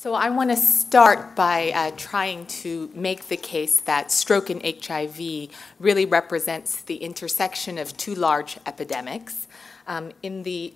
So I want to start by uh, trying to make the case that stroke and HIV really represents the intersection of two large epidemics. Um, in the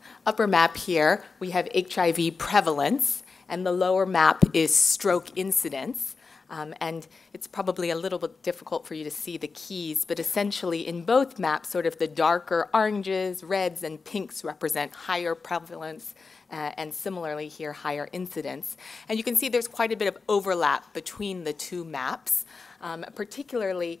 upper map here, we have HIV prevalence, and the lower map is stroke incidence. Um, and it's probably a little bit difficult for you to see the keys, but essentially in both maps, sort of the darker oranges, reds, and pinks represent higher prevalence, uh, and similarly here, higher incidence. And you can see there's quite a bit of overlap between the two maps um, particularly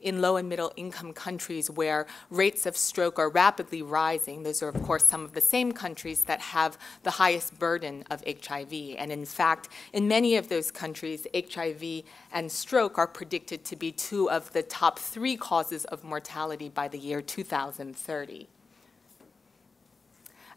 in low and middle income countries where rates of stroke are rapidly rising. Those are, of course, some of the same countries that have the highest burden of HIV. And in fact, in many of those countries, HIV and stroke are predicted to be two of the top three causes of mortality by the year 2030.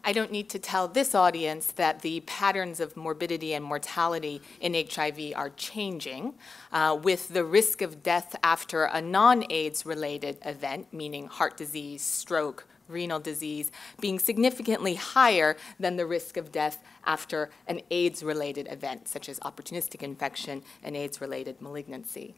I don't need to tell this audience that the patterns of morbidity and mortality in HIV are changing, uh, with the risk of death after a non-AIDS related event, meaning heart disease, stroke, renal disease, being significantly higher than the risk of death after an AIDS-related event, such as opportunistic infection and AIDS-related malignancy.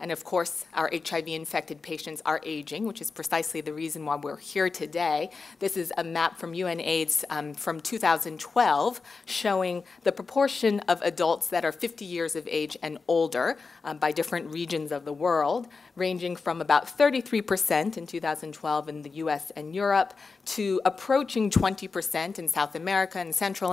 And of course, our HIV infected patients are aging, which is precisely the reason why we're here today. This is a map from UNAIDS um, from 2012 showing the proportion of adults that are 50 years of age and older um, by different regions of the world, ranging from about 33% in 2012 in the US and Europe to approaching 20% in South America and Central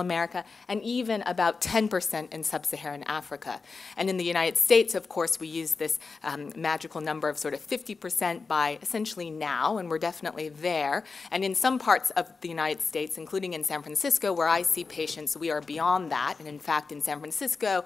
America, and even about 10% in sub Saharan Africa. And in the United States, of course, we use this um, magical number of sort of 50% by essentially now, and we're definitely there. And in some parts of the United States, including in San Francisco, where I see patients, we are beyond that. And in fact, in San Francisco,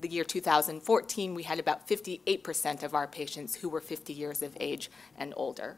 the year 2014, we had about 58% of our patients who were 50 years of age and older.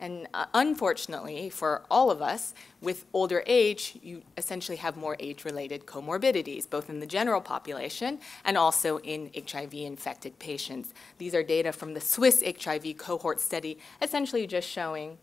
And uh, unfortunately, for all of us, with older age, you essentially have more age-related comorbidities, both in the general population and also in HIV-infected patients. These are data from the Swiss HIV cohort study, essentially just showing,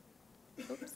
oops,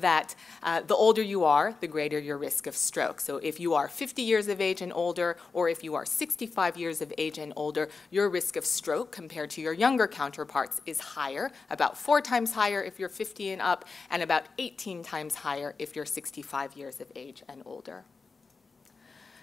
that uh, the older you are, the greater your risk of stroke. So if you are 50 years of age and older, or if you are 65 years of age and older, your risk of stroke compared to your younger counterparts is higher, about four times higher if you're 50 and up, and about 18 times higher if you're 65 years of age and older.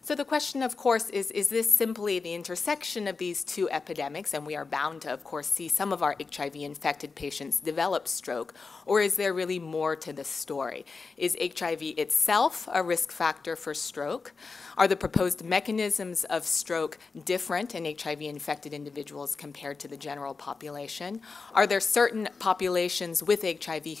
So the question, of course, is, is this simply the intersection of these two epidemics, and we are bound to, of course, see some of our HIV-infected patients develop stroke, or is there really more to the story? Is HIV itself a risk factor for stroke? Are the proposed mechanisms of stroke different in HIV-infected individuals compared to the general population? Are there certain populations with HIV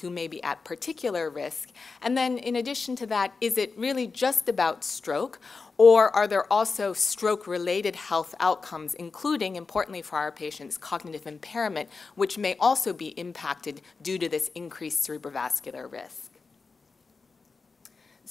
who may be at particular risk? And then in addition to that, is it really just about stroke, or are there also stroke-related health outcomes, including, importantly for our patients, cognitive impairment, which may also be impacted due to this increased cerebrovascular risk?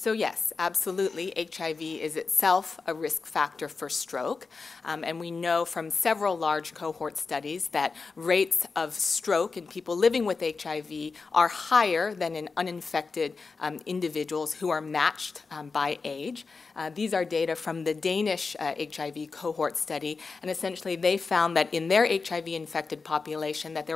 So yes, absolutely, HIV is itself a risk factor for stroke. Um, and we know from several large cohort studies that rates of stroke in people living with HIV are higher than in uninfected um, individuals who are matched um, by age. Uh, these are data from the Danish uh, HIV cohort study, and essentially they found that in their HIV-infected population that there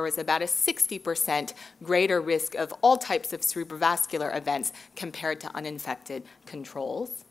was about a 60% greater risk of all types of cerebrovascular events compared to uninfected controls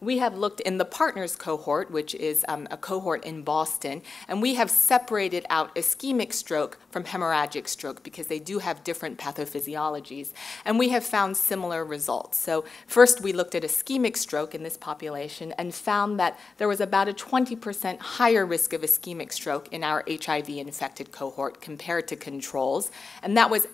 we have looked in the partners cohort, which is um, a cohort in Boston, and we have separated out ischemic stroke from hemorrhagic stroke because they do have different pathophysiologies. And we have found similar results. So first we looked at ischemic stroke in this population and found that there was about a 20% higher risk of ischemic stroke in our HIV infected cohort compared to controls. And that was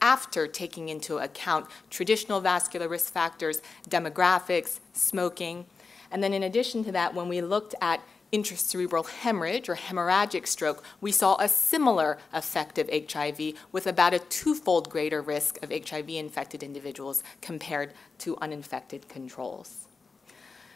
after taking into account traditional vascular risk factors, demographics, smoking, and then in addition to that, when we looked at intracerebral hemorrhage or hemorrhagic stroke, we saw a similar effect of HIV with about a twofold greater risk of HIV-infected individuals compared to uninfected controls.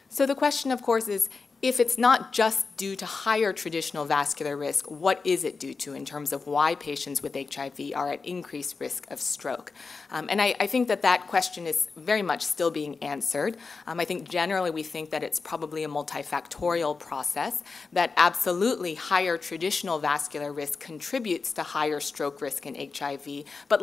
So the question, of course, is if it's not just due to higher traditional vascular risk, what is it due to in terms of why patients with HIV are at increased risk of stroke? Um, and I, I, think that that question is very much still being answered. Um, I think generally we think that it's probably a multifactorial process, that absolutely higher traditional vascular risk contributes to higher stroke risk in HIV, but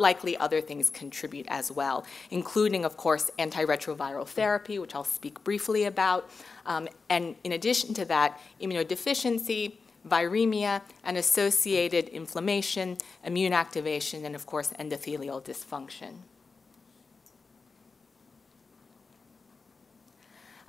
likely other things contribute as well, including, of course, antiretroviral therapy, which I'll speak briefly about. Um, and in addition to that, immunodeficiency, viremia, and associated inflammation, immune activation, and of course, endothelial dysfunction.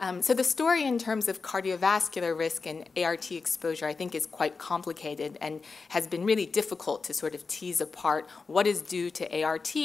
Um, so the story in terms of cardiovascular risk and ART exposure, I think, is quite complicated and has been really difficult to sort of tease apart what is due to ART,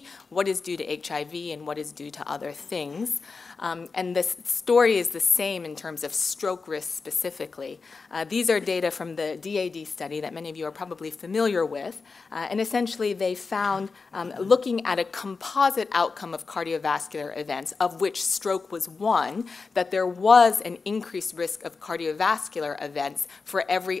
what is due to HIV, and what is due to other things. Um, and the story is the same in terms of stroke risk specifically. Uh, these are data from the DAD study that many of you are probably familiar with. Uh, and essentially, they found, um, looking at a composite outcome of cardiovascular events, of which stroke was one, that there was an increased risk of cardiovascular events for every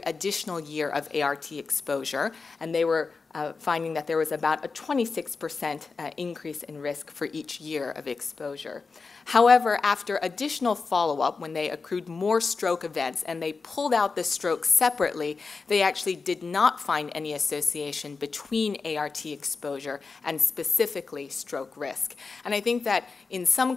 additional year of ART exposure. And they were uh, finding that there was about a 26% uh, increase in risk for each year of exposure. However, after additional follow-up, when they accrued more stroke events and they pulled out the stroke separately, they actually did not find any association between ART exposure and specifically stroke risk. And I think that in some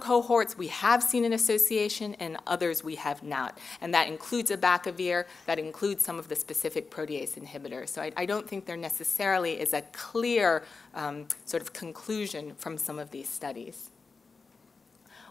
cohorts we have seen an association and others we have not. And that includes abacavir, that includes some of the specific protease inhibitors. So I, I don't think there necessarily is a clear um, sort of conclusion from some of these studies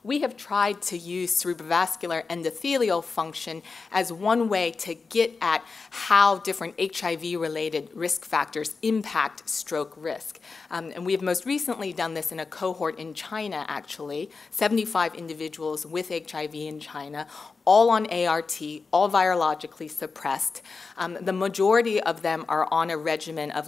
we have tried to use cerebrovascular endothelial function as one way to get at how different HIV-related risk factors impact stroke risk. Um, and we have most recently done this in a cohort in China, actually, 75 individuals with HIV in China, all on ART, all virologically suppressed. Um, the majority of them are on a regimen of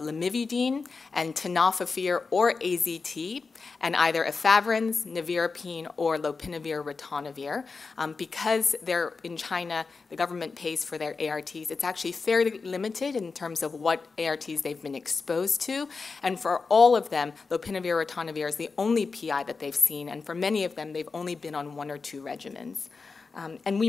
lamivudine and tenofovir or AZT, and either efavirenz, nevirapine, or lopinavir, ritonavir. Um, because they're in China, the government pays for their ARTs. It's actually fairly limited in terms of what ARTs they've been exposed to. And for all of them, lopinavir, ritonavir is the only PI that they've seen. And for many of them, they've only been on one or two regimens. Um, and we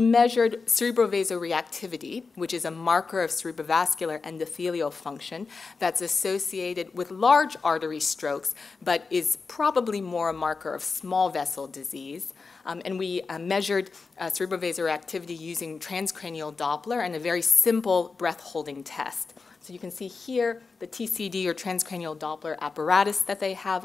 measured cerebrovasoreactivity, which is a marker of cerebrovascular endothelial function that's associated with large artery strokes, but is probably more a marker of small vessel disease. Um, and we uh, measured uh, cerebrovasoreactivity using transcranial Doppler and a very simple breath holding test. So you can see here the TCD or transcranial Doppler apparatus that they have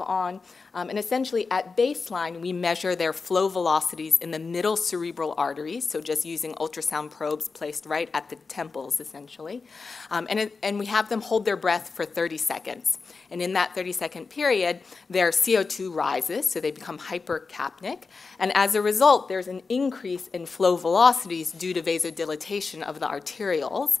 on. Um, and essentially at baseline, we measure their flow velocities in the middle cerebral arteries, so just using ultrasound probes placed right at the temples, essentially. Um, and, it, and we have them hold their breath for 30 seconds. And in that 30 second period, their CO2 rises, so they become hypercapnic. And as a result, there's an increase in flow velocities due to vasodilatation of the arterioles.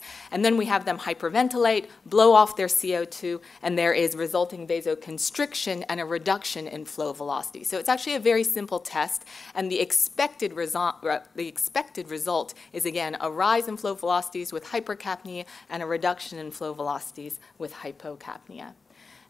And then we have them hyperventilate, blow off their CO2 CO2, and there is resulting vasoconstriction and a reduction in flow velocity. So it's actually a very simple test, and the expected, result, uh, the expected result is, again, a rise in flow velocities with hypercapnia and a reduction in flow velocities with hypocapnia.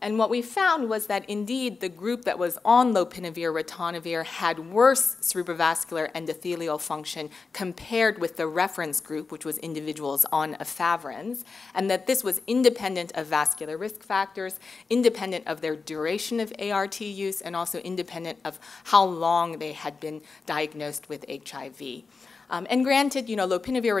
And what we found was that indeed the group that was on lopinavir ritonavir had worse cerebrovascular endothelial function compared with the reference group, which was individuals on efavirenz, and that this was independent of vascular risk factors, independent of their duration of ART use, and also independent of how long they had been diagnosed with HIV. Um, and granted, you know, lopinavir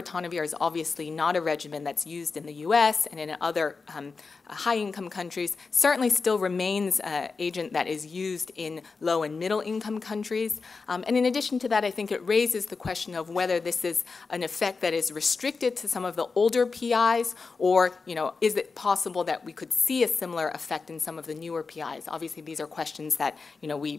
ritonavir is obviously not a regimen that's used in the U.S. and in other um, high-income countries. Certainly, still remains an agent that is used in low and middle-income countries. Um, and in addition to that, I think it raises the question of whether this is an effect that is restricted to some of the older PIs, or you know, is it possible that we could see a similar effect in some of the newer PIs? Obviously, these are questions that you know we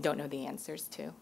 don't know the answers to.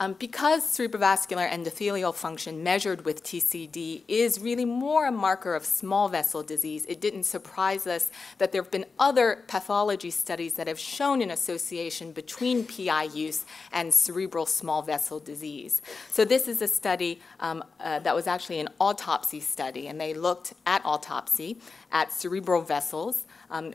Um, because cerebrovascular endothelial function measured with TCD is really more a marker of small vessel disease, it didn't surprise us that there have been other pathology studies that have shown an association between PI use and cerebral small vessel disease. So this is a study um, uh, that was actually an autopsy study, and they looked at autopsy at cerebral vessels um,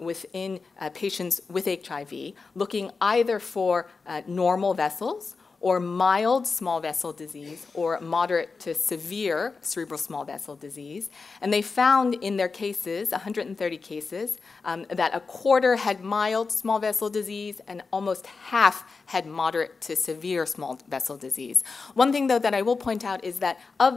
within uh, patients with HIV, looking either for uh, normal vessels or mild small vessel disease or moderate to severe cerebral small vessel disease. And they found in their cases, 130 cases, um, that a quarter had mild small vessel disease and almost half had moderate to severe small vessel disease. One thing, though, that I will point out is that of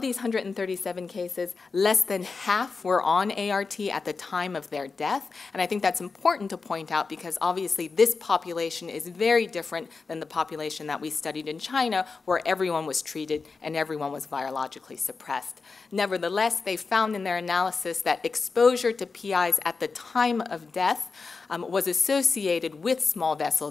these 137 cases, less than half were on ART at the time of their death. And I think that's important to point out because obviously this population is very different than the population that we studied in in China where everyone was treated and everyone was virologically suppressed. Nevertheless, they found in their analysis that exposure to PIs at the time of death um, was associated with small vessel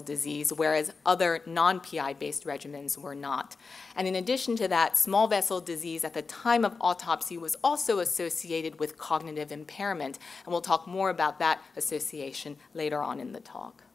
disease, whereas other non-PI based regimens were not. And in addition to that, small vessel disease at the time of autopsy was also associated with cognitive impairment, and we'll talk more about that association later on in the talk.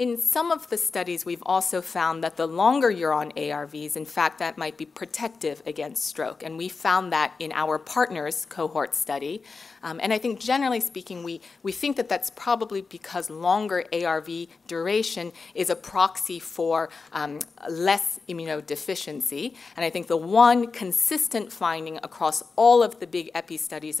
In some of the studies, we've also found that the longer you're on ARVs, in fact, that might be protective against stroke. And we found that in our partners cohort study. Um, and I think generally speaking, we, we think that that's probably because longer ARV duration is a proxy for um, less immunodeficiency. And I think the one consistent finding across all of the big epi studies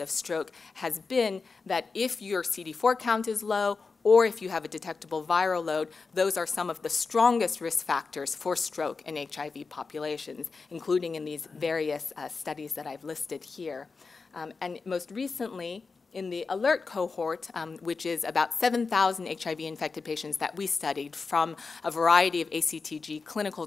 of stroke has been that if your CD4 count is low or if you have a detectable viral load, those are some of the strongest risk factors for stroke in HIV populations, including in these various uh, studies that I've listed here. Um, and most recently, in the ALLRT cohort, um, which is about 7,000 HIV infected patients that we studied from a variety of ACTG clinical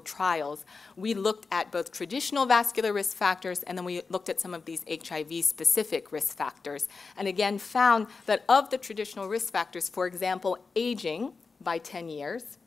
trials, we looked at both traditional vascular risk factors and then we looked at some of these HIV specific risk factors. And again, found that of the traditional risk factors, for example, aging by 10 years,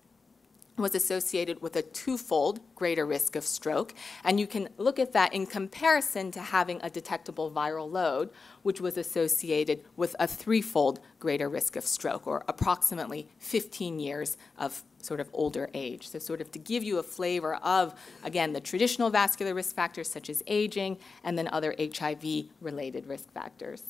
was associated with a twofold greater risk of stroke. And you can look at that in comparison to having a detectable viral load, which was associated with a threefold greater risk of stroke, or approximately 15 years of sort of older age. So, sort of to give you a flavor of, again, the traditional vascular risk factors such as aging, and then other HIV related risk factors.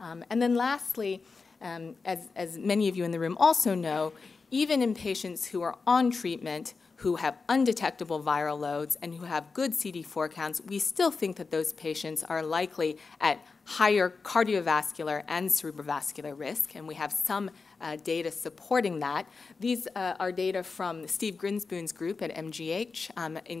Um, and then lastly, um, as, as many of you in the room also know, even in patients who are on treatment who have undetectable viral loads and who have good CD4 counts, we still think that those patients are likely at higher cardiovascular and cerebrovascular risk, and we have some uh, data supporting that. These uh, are data from Steve Grinspoon's group at MGH um, in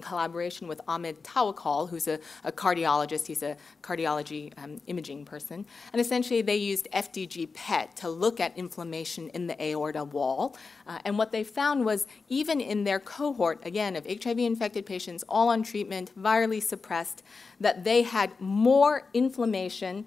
collaboration with Ahmed Tawakol, who's a, a cardiologist. He's a cardiology um, imaging person. And essentially, they used FDG PET to look at inflammation in the aorta wall. Uh, and what they found was even in their cohort, again, of HIV infected patients, all on treatment, virally suppressed, that they had more inflammation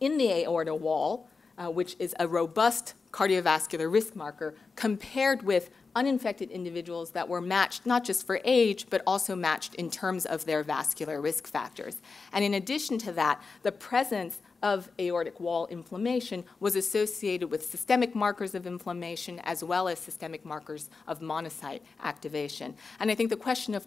in the aorta wall, uh, which is a robust cardiovascular risk marker compared with uninfected individuals that were matched not just for age, but also matched in terms of their vascular risk factors. And in addition to that, the presence of aortic wall inflammation was associated with systemic markers of inflammation as well as systemic markers of monocyte activation. And I think the question, of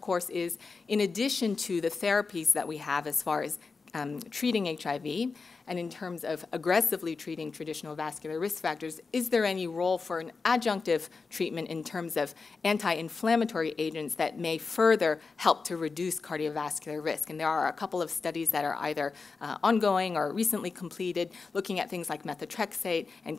course, is in addition to the therapies that we have as far as um, treating HIV, and in terms of aggressively treating traditional vascular risk factors, is there any role for an adjunctive treatment in terms of anti-inflammatory agents that may further help to reduce cardiovascular risk? And there are a couple of studies that are either uh, ongoing or recently completed looking at things like methotrexate and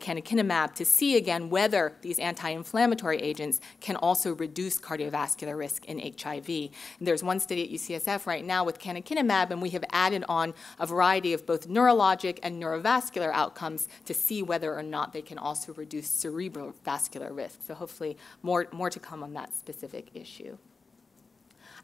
canakinumab to see again whether these anti-inflammatory agents can also reduce cardiovascular risk in HIV. And there's one study at UCSF right now with canakinumab, and we have added on a variety of both neurologic neurologic and neurovascular outcomes to see whether or not they can also reduce cerebrovascular risk. So hopefully more, more to come on that specific issue.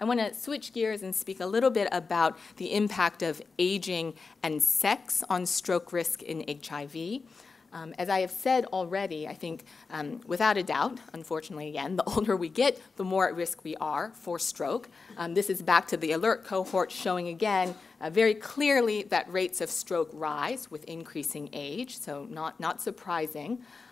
I want to switch gears and speak a little bit about the impact of aging and sex on stroke risk in HIV. Um, as I have said already, I think um, without a doubt, unfortunately again, the older we get, the more at risk we are for stroke. Um, this is back to the ALLRT cohort showing again uh, very clearly that rates of stroke rise with increasing age, so not, not surprising.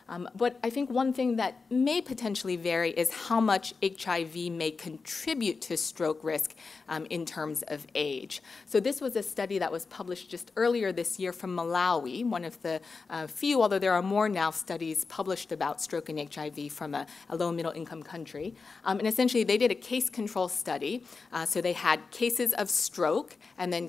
Um, but I think one thing that may potentially vary is how much HIV may contribute to stroke risk um, in terms of age. So this was a study that was published just earlier this year from Malawi, one of the uh, few, although there are more now studies published about stroke and HIV from a, a low middle income country. Um, and essentially they did a case control study. Uh, so they had cases of stroke and then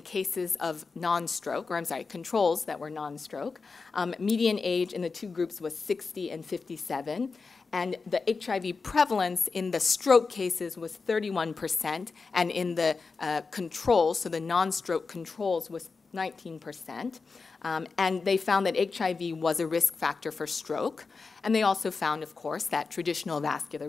cases of non-stroke, or I'm sorry, controls that were non-stroke. Um, median age in the two groups was 60 and 57. And the HIV prevalence in the stroke cases was 31%, and in the uh, controls, so the non stroke controls, was 19%. Um, and they found that HIV was a risk factor for stroke. And they also found, of course, that traditional vascular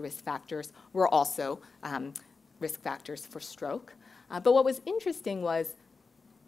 risk factors were also um, risk factors for stroke. Uh, but what was interesting was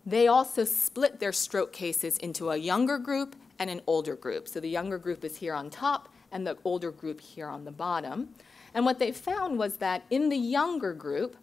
they also split their stroke cases into a younger group and an older group. So the younger group is here on top and the older group here on the bottom. And what they found was that in the younger group,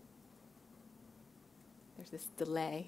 there's this delay,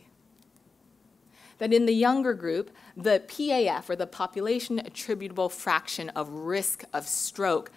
that in the younger group, the PAF, or the population attributable fraction of risk of stroke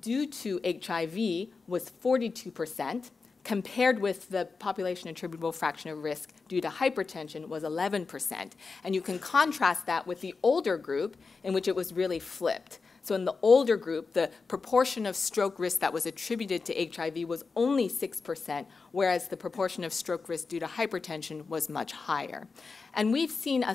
due to HIV, was 42%, compared with the population attributable fraction of risk due to hypertension was 11%. And you can contrast that with the older group in which it was really flipped. So in the older group, the proportion of stroke risk that was attributed to HIV was only 6%, whereas the proportion of stroke risk due to hypertension was much higher. And we've seen a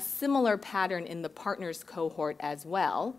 similar pattern in the partners cohort as well,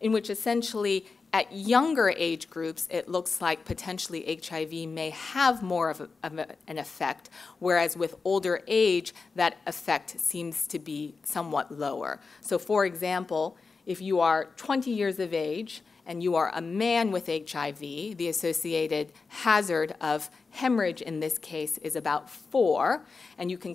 in which essentially at younger age groups, it looks like potentially HIV may have more of, a, of a, an effect, whereas with older age, that effect seems to be somewhat lower. So, for example, if you are 20 years of age and you are a man with HIV, the associated hazard of hemorrhage in this case is about four, and you can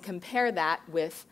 compare that with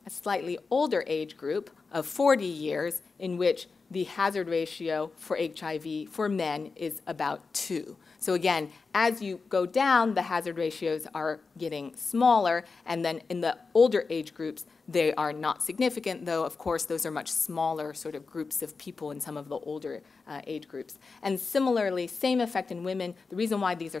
a slightly older age group of 40 years in which the hazard ratio for HIV for men is about two. So again, as you go down, the hazard ratios are getting smaller, and then in the older age groups, they are not significant, though of course those are much smaller sort of groups of people in some of the older uh, age groups. And similarly, same effect in women. The reason why these are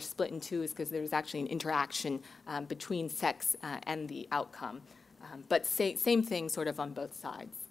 split in two is because there's actually an interaction um, between sex uh, and the outcome. Um, but same thing sort of on both sides.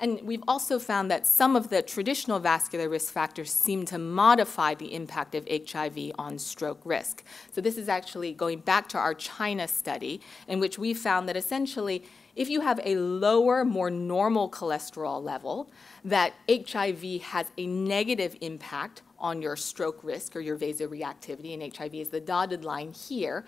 And we've also found that some of the traditional vascular risk factors seem to modify the impact of HIV on stroke risk. So this is actually going back to our China study, in which we found that essentially if you have a lower, more normal cholesterol level, that HIV has a negative impact on your stroke risk or your vasoreactivity, and HIV is the dotted line here,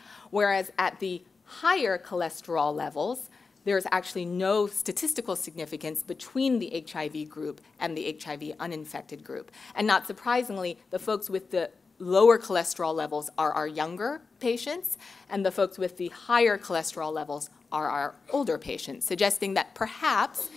whereas at the higher cholesterol levels, there's actually no statistical significance between the HIV group and the HIV uninfected group. And not surprisingly, the folks with the lower cholesterol levels are our younger patients, and the folks with the higher cholesterol levels are our older patients, suggesting that perhaps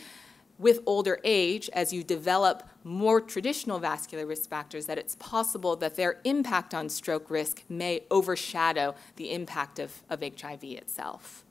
with older age, as you develop more traditional vascular risk factors, that it's possible that their impact on stroke risk may overshadow the impact of, of HIV itself.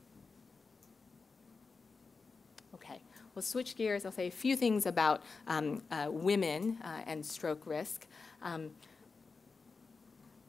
We'll switch gears. I'll say a few things about um, uh, women uh, and stroke risk. Um,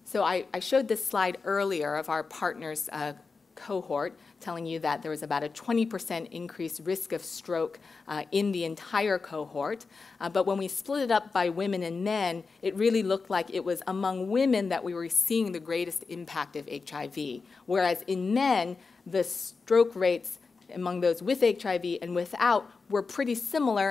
so I, I, showed this slide earlier of our partners uh, cohort telling you that there was about a 20% increased risk of stroke uh, in the entire cohort. Uh, but when we split it up by women and men, it really looked like it was among women that we were seeing the greatest impact of HIV. Whereas in men, the stroke rates among those with HIV and without were pretty similar,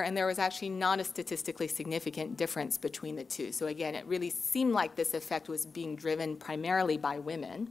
and there was actually not a statistically significant difference between the two. So again, it really seemed like this effect was being driven primarily by women.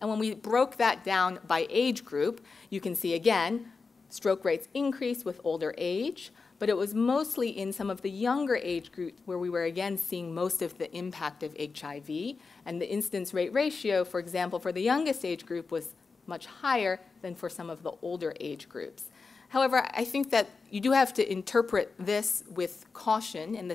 And when we broke that down by age group, you can see again, stroke rates increased with older age, but it was mostly in some of the younger age groups where we were again seeing most of the impact of HIV. And the incidence rate ratio, for example, for the youngest age group was much higher than for some of the older age groups. However, I think that you do have to interpret this with caution in the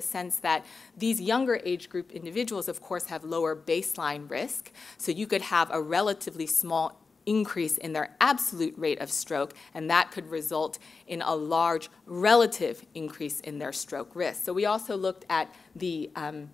sense that these younger age group individuals, of course, have lower baseline risk. So you could have a relatively small increase in their absolute rate of stroke, and that could result in a large relative increase in their stroke risk. So we also looked at the um,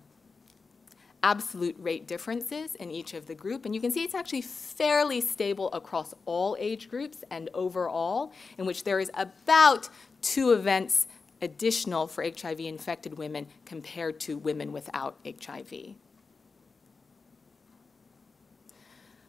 absolute rate differences in each of the group. And you can see it's actually fairly stable across all age groups and overall, in which there is about two events additional for HIV-infected women compared to women without HIV.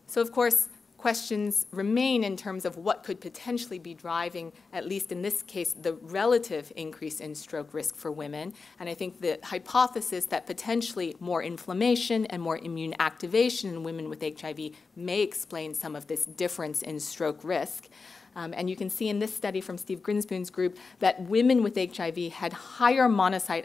So of course, questions remain in terms of what could potentially be driving, at least in this case, the relative increase in stroke risk for women. And I think the hypothesis that potentially more inflammation and more immune activation in women with HIV may explain some of this difference in stroke risk. Um, and you can see in this study from Steve Grinspoon's group that women with HIV had higher monocyte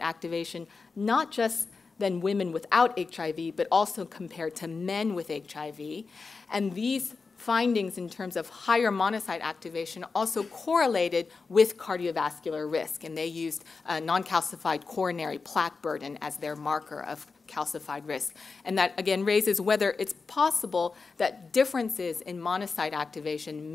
activation, not just than women without HIV, but also compared to men with HIV. And these findings in terms of higher monocyte activation also correlated with cardiovascular risk, and they used uh, non-calcified coronary plaque burden as their marker of calcified risk. And that again raises whether it's possible that differences in monocyte activation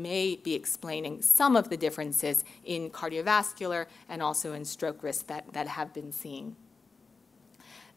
may be explaining some of the differences in cardiovascular and also in stroke risk that, that have been seen.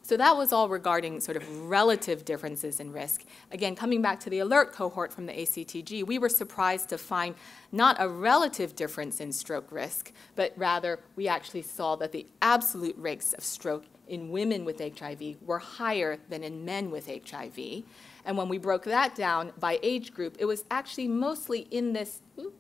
So that was all regarding sort of relative differences in risk. Again, coming back to the ALLRT cohort from the ACTG, we were surprised to find not a relative difference in stroke risk, but rather we actually saw that the absolute rates of stroke in women with HIV were higher than in men with HIV. And when we broke that down by age group, it was actually mostly in this, oops,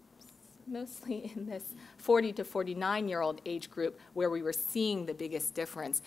mostly in this 40 to 49 year old age group where we were seeing the biggest difference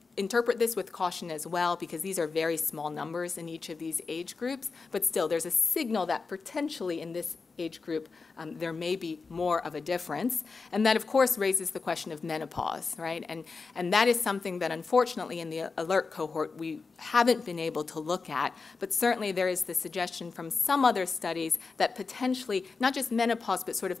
interpret this with caution as well because these are very small numbers in each of these age groups, but still there's a signal that potentially in this age group, um, there may be more of a difference. And that, of course, raises the question of menopause, right? And, and that is something that, unfortunately, in the ALLRT cohort, we haven't been able to look at. But certainly, there is the suggestion from some other studies that potentially, not just menopause, but sort of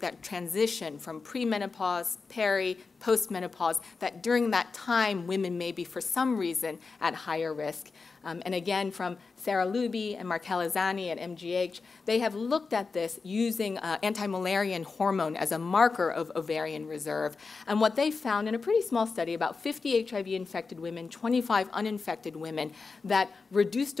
that transition from premenopause, peri, postmenopause, that during that time, women may be, for some reason, at higher risk. Um, and again, from Sarah Looby and Markella Zanni at MGH, they have looked at this using uh, anti-Müllerian hormone as a marker of ovarian reserve. And what they found in a pretty small study, about 50 HIV-infected women, 25 uninfected women, that reduced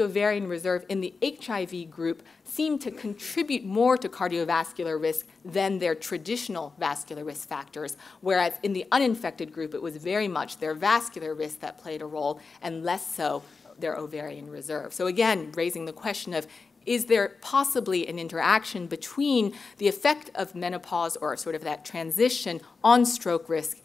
ovarian reserve in the HIV group seemed to contribute more to cardiovascular risk than their traditional vascular risk factors, whereas in the uninfected group, it was very much their vascular risk that played a role and less so their ovarian reserve. So again, raising the question of is there possibly an interaction between the effect of menopause or sort of that transition on stroke risk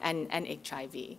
and, and HIV?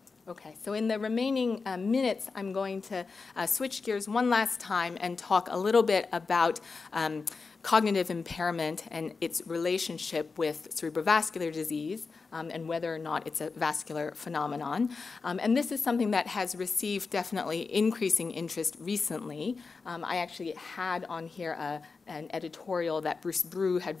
Okay, so in the remaining uh, minutes, I'm going to uh, switch gears one last time and talk a little bit about um, cognitive impairment and its relationship with cerebrovascular disease um, and whether or not it's a vascular phenomenon. Um, and this is something that has received definitely increasing interest recently. Um, I actually had on here a, an editorial that Bruce Brew had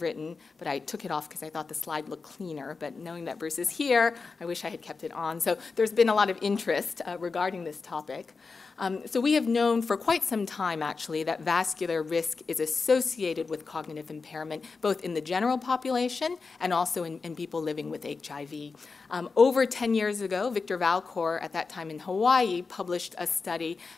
written, but I took it off because I thought the slide looked cleaner. But knowing that Bruce is here, I wish I had kept it on. So there's been a lot of interest uh, regarding this topic. Um, so we have known for quite some time, actually, that vascular risk is associated with cognitive impairment, both in the general population and also in, in people living with HIV. Um, over 10 years ago, Victor Valcour, at that time in Hawaii, published a study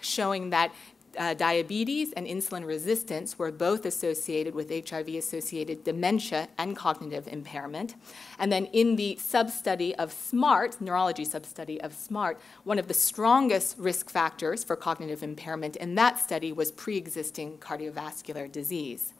showing that uh, diabetes and insulin resistance were both associated with HIV-associated dementia and cognitive impairment. And then in the sub-study of SMART, neurology sub-study of SMART, one of the strongest risk factors for cognitive impairment in that study was pre-existing cardiovascular disease.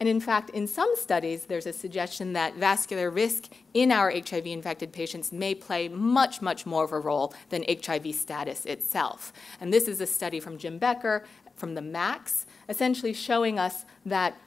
And in fact, in some studies, there's a suggestion that vascular risk in our HIV infected patients may play much, much more of a role than HIV status itself. And this is a study from Jim Becker from the MACS, essentially showing us that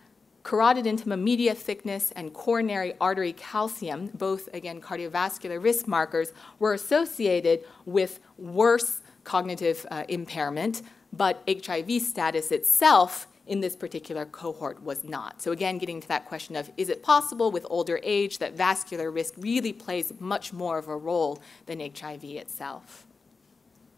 carotid intima media thickness and coronary artery calcium, both again cardiovascular risk markers, were associated with worse cognitive uh, impairment, but HIV status itself in this particular cohort was not. So again, getting to that question of, is it possible with older age that vascular risk really plays much more of a role than HIV itself?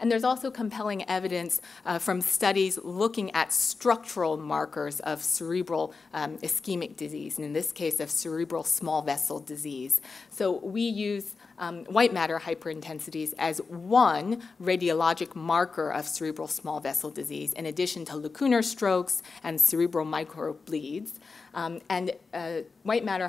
And there's also compelling evidence uh, from studies looking at structural markers of cerebral um, ischemic disease, and in this case of cerebral small vessel disease. So we use um, white matter hyperintensities as one radiologic marker of cerebral small vessel disease, in addition to lacunar strokes and cerebral microbleeds. Um, and uh, white matter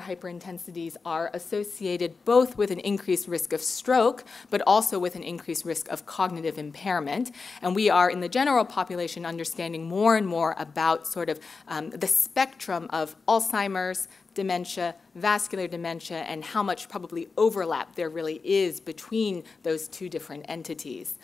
hyperintensities are associated both with an increased risk of stroke, but also with an increased risk of cognitive impairment. And we are, in the general population, understanding more and more about sort of um, the spectrum of Alzheimer's, dementia, vascular dementia, and how much probably overlap there really is between those two different entities.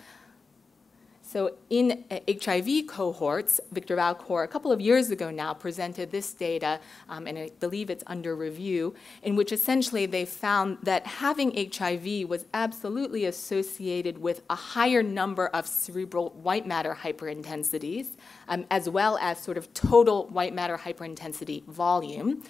So in HIV uh, cohorts, Victor Valcour, a couple of years ago now, presented this data, um, and I believe it's under review, in which essentially they found that having HIV was absolutely associated with a higher number of cerebral white matter hyperintensities, um, as well as sort of total white matter hyperintensity volume.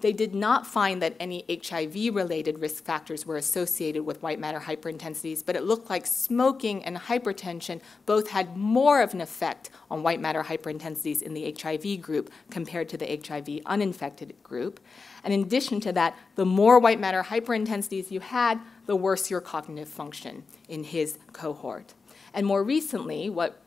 They did not find that any HIV related risk factors were associated with white matter hyperintensities, but it looked like smoking and hypertension both had more of an effect on white matter hyperintensities in the HIV group compared to the HIV uninfected group. And in addition to that, the more white matter hyperintensities you had, the worse your cognitive function in his cohort. And more recently, what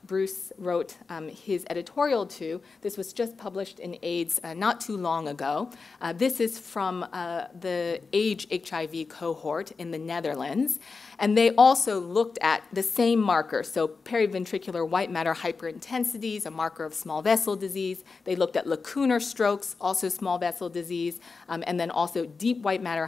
Bruce wrote um, his editorial to, this was just published in AIDS uh, not too long ago. Uh, this is from uh, the age HIV cohort in the Netherlands. And they also looked at the same marker, so periventricular white matter hyperintensities, a marker of small vessel disease. They looked at lacunar strokes, also small vessel disease, um, and then also deep white matter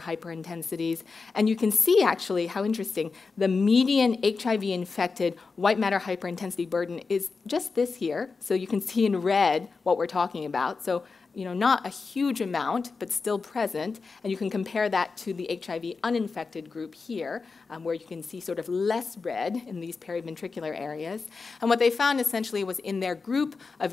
hyperintensities. And you can see actually how interesting the median HIV infected white matter hyperintensity burden is just this here. So you can see in red what we're talking about. So you know, not a huge amount, but still present. And you can compare that to the HIV uninfected group here, um, where you can see sort of less red in these periventricular areas. And what they found essentially was in their group of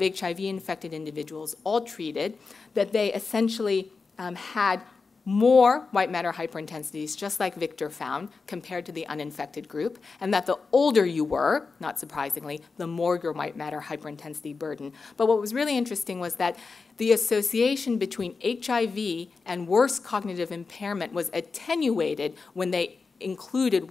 HIV infected individuals, all treated, that they essentially um, had more white matter hyperintensities, just like Victor found, compared to the uninfected group, and that the older you were, not surprisingly, the more your white matter hyperintensity burden. But what was really interesting was that the association between HIV and worse cognitive impairment was attenuated when they included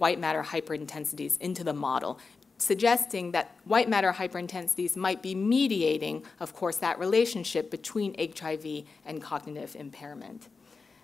white matter hyperintensities into the model suggesting that white matter hyperintensities might be mediating, of course, that relationship between HIV and cognitive impairment.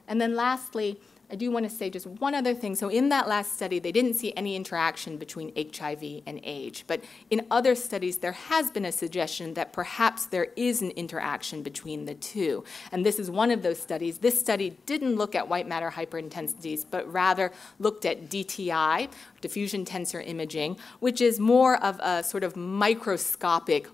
And then lastly, I do want to say just one other thing. So in that last study, they didn't see any interaction between HIV and age. But in other studies, there has been a suggestion that perhaps there is an interaction between the two. And this is one of those studies. This study didn't look at white matter hyperintensities, but rather looked at DTI, diffusion tensor imaging, which is more of a sort of microscopic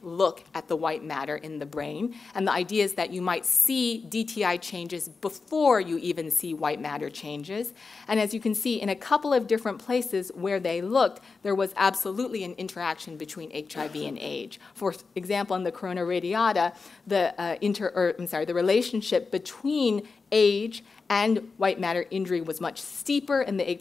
look at the white matter in the brain. And the idea is that you might see DTI changes before you even see white matter changes. And as you can see, in a couple of different places where they looked, there was absolutely an interaction between HIV and age. For example, in the corona radiata, the uh, inter, or, I'm sorry, the relationship between age and white matter injury was much steeper in the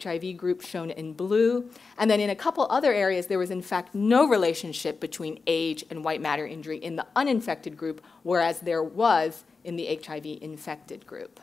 HIV group shown in blue. And then in a couple other areas, there was in fact no relationship between age and white matter injury in the uninfected group, whereas there was in the HIV infected group.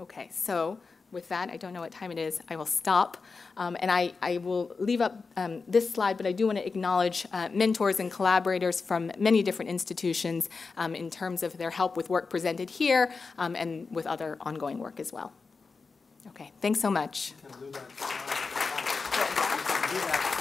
Okay, so with that, I don't know what time it is, I will stop. Um, and I, I, will leave up um, this slide, but I do want to acknowledge uh, mentors and collaborators from many different institutions um, in terms of their help with work presented here um, and with other ongoing work as well. Okay, thanks so much.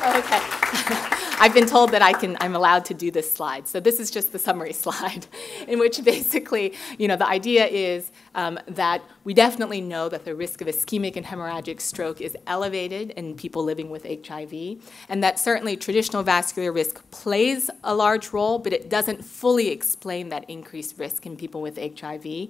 Okay. I've been told that I can, I'm allowed to do this slide. So this is just the summary slide in which basically, you know, the idea is um, that we definitely know that the risk of ischemic and hemorrhagic stroke is elevated in people living with HIV, and that certainly traditional vascular risk plays a large role, but it doesn't fully explain that increased risk in people with HIV.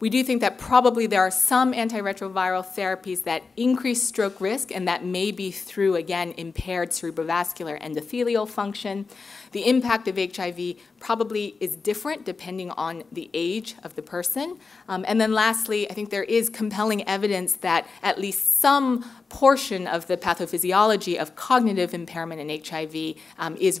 We do think that probably there are some antiretroviral therapies that increase stroke risk, and that may be through, again, impaired cerebrovascular endothelial function. The impact of HIV probably is different depending on the age of the person. Um, and then lastly, I think there is compelling evidence that at least some portion of the pathophysiology of cognitive impairment in HIV um, is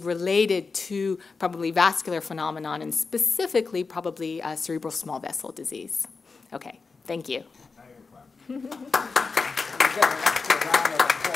related to probably vascular phenomenon and specifically probably uh, cerebral small vessel disease. Okay, thank you.